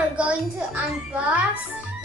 we're going to unbox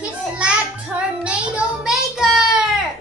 KidzLab Tornado Maker.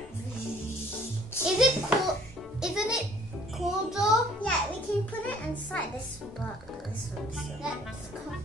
Is it cool? Isn't it cool, though? Yeah, we can put it inside this box. This one. So. That's called,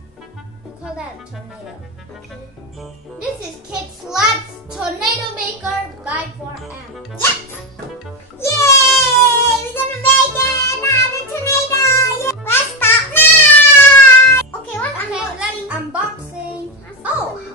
we call that a tornado. Okay.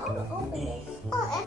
How to open this? Oh,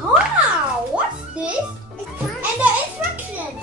Wow, what's this? And the instructions.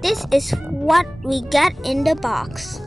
This is what we get in the box.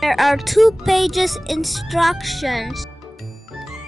There are two pages instructions.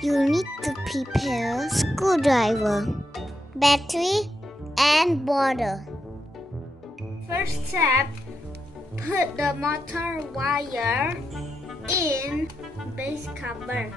You need to prepare screwdriver, battery, and border. First step, put the motor wire in base cover.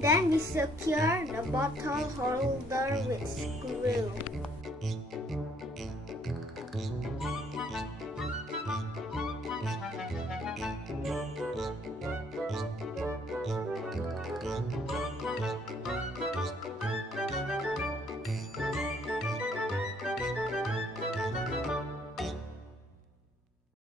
Then we secure the bottle holder with screw. The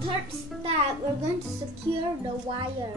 third step, we're going to secure the wire.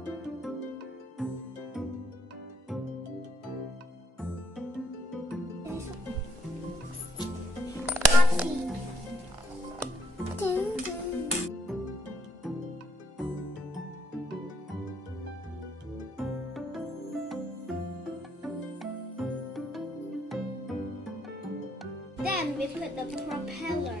Then we put the propeller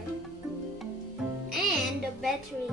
and the battery.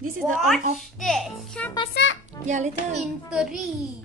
This is the on off. Watch this. Can I pass it? Yeah, later. In three,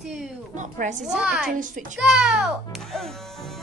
two, Not press. It's one, actually switch. Go!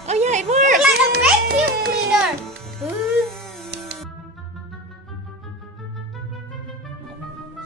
Oh yeah, it works. Like a vacuum cleaner.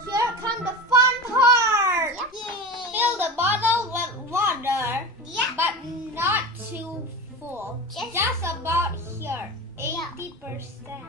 Here come the fun part. Fill the bottle with water, Yeah. but not too full. Yes. Just about here, eighty percent.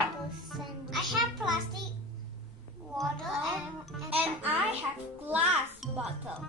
80%. I have water and, And I have glass bottle.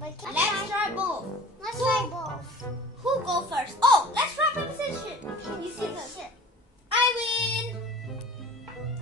but Let's I- try both. let's try both. Who go first? Oh, let's try paper scissors. You see this? I win.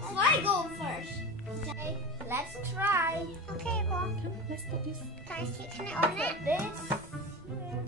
So I go first. Okay, let's try. Okay, go. Come, let's put this. Can I see? Can I open it? This.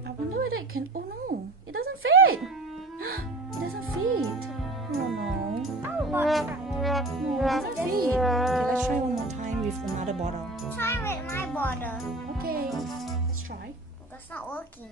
I wonder whether it can. Oh working.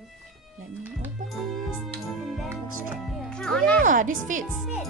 Let me open this. And then Let's put it here. Can I Oh yeah, this fits. Fit.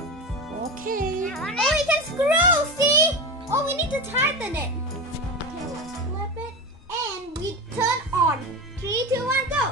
Okay. Can I Oh, we can screw. See? Oh, we need to tighten it. Okay, let's flip it and we turn on. Three, two, one, go.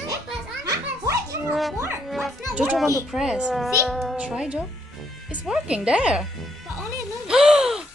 And it was on Huh? What? It won't work. What's not Jojo want to working? press. See? Try, Jo. It's working there. But only a little.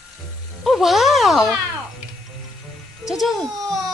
oh wow. Wow. Jojo. Wow.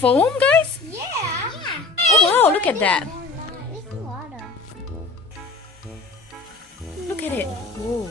Foam, guys? Yeah. Yeah. Oh wow, look at that. Look at it. Whoa.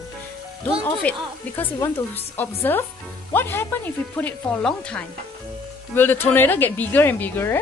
Don't Don't off it because we want to observe what happens if we put it for a long time. Will the tornado get bigger and bigger?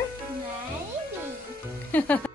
Maybe.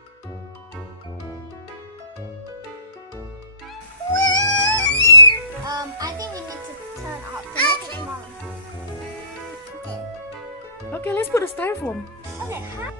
Um, I think we need to turn off to Okay, let's put the styrofoam. Okay, how?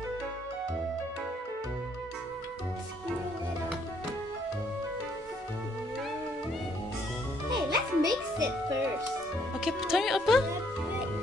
Hey, let's mix it first. Okay, turn it over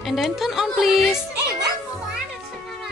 and then turn on, please. Hey, that's the one to turn it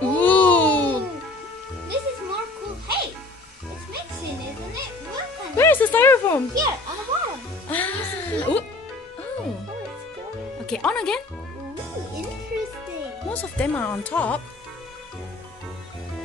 on. Ooh. This is more cool. Hey, it's mixing, isn't it? Where is the styrofoam? Here, Okay, on again. Ooh, interesting. Most of them are on top.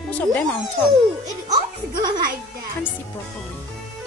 Most of them are on top. It always goes like that. Can't see properly.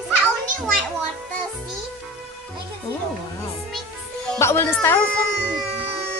Is that only white water? See? I can see Oh, wow. But will the styrofoam?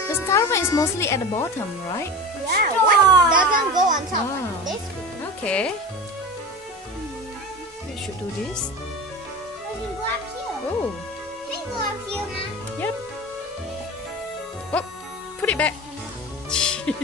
The styrofoam is mostly at the bottom, right? Yeah, Straw. what doesn't go on top Ah. like this? Okay. We should do this. We can go up here. Oh. Can go up here now? Yep. Put it back. That's cool.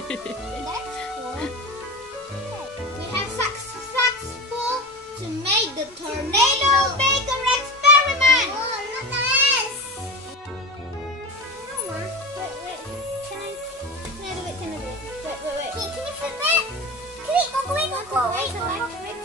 We have successful to make the tornado maker experiment. Oh, look at this. Wait, wait. Can I? Can I do it? Can I do it? Wait, wait, wait. Can, can you flip it? Click, go, go, go, go. Wait, Wait, wait, wait.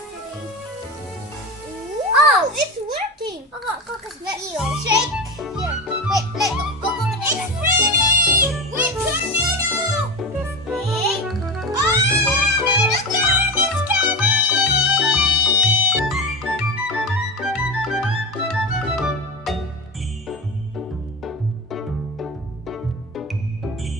Oh, it's working. Go, go, go, go. Let's Feel. shake